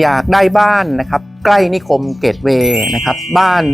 อยากได้บ้านนะครับใกล้นิคมเกตเวย์นะครับบ้าน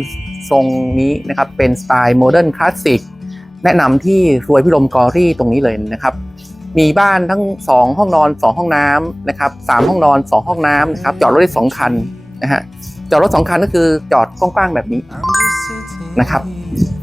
ทรงนี้นะครับเป็นสไตล์โมเดิร์นคลาสสิกแนะนำที่รวยพิรมกอรี่ตรงนี้เลยนะครับ มีบ้านทั้ง 2 ห้องนอน 2 ห้องน้ำนะครับสามห้องนอน 2 ห้องน้ำนะครับจอดรถได้สองคันนะฮะจอดรถสองคันก็คือจอดกว้างๆแบบนี้นะครับ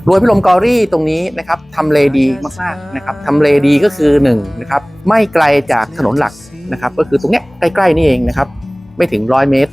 รวยพิรมกอรี่ตรงนี้นะครับทำเลดีมากๆนะครับทำเลดีก็คือ1นะครับไม่ไกลจากถนนหลักนะครับก็คือตรงเนี้ยใกล้ๆนี่เองนะครับ ไม่ถึงร้อยเมตร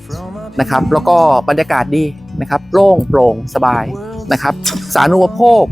นะครับแล้วก็บรรยากาศดีนะครับโล่งโปร่งสบายนะครับสาธารณูปโภค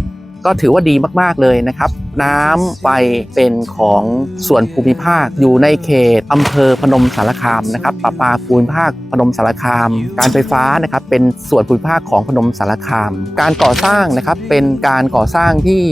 ก็ถือว่าดีมากๆเลยนะครับ น้ำไฟเป็นของส่วนภูมิภาค อยู่ในเขตอำเภอพนมสารคามนะครับประปาภูมิภาคพนมสารคาม การไฟฟ้านะครับเป็นส่วนภูมิภาคของพนมสารคาม การก่อสร้างนะครับเป็นการก่อสร้างที่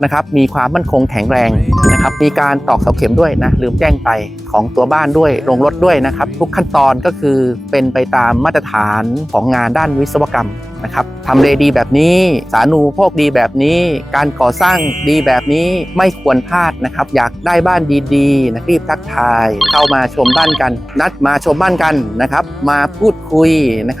นะครับมีความมั่นคงแข็งแรงนะครับมีการตอกเสาเข็มด้วยนะลืมแจ้งไปของตัวบ้านด้วยโรงรถด้วยนะครับทุกขั้นตอนก็คือเป็นไปตามมาตรฐานของงานด้านวิศวกรรมนะครับทำเลดีแบบนี้ สาธารณูปโภคดีแบบนี้ การก่อสร้างดีแบบนี้ไม่ควรพลาดนะครับ อยากได้บ้านดีๆนะรีบทักทายเข้ามาชมบ้านกัน นัดมาชมบ้านกันนะครับ มาพูดคุยนะค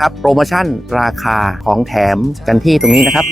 รับ โปรโมชั่นราคาของแถมกันที่ตรงนี้นะครับ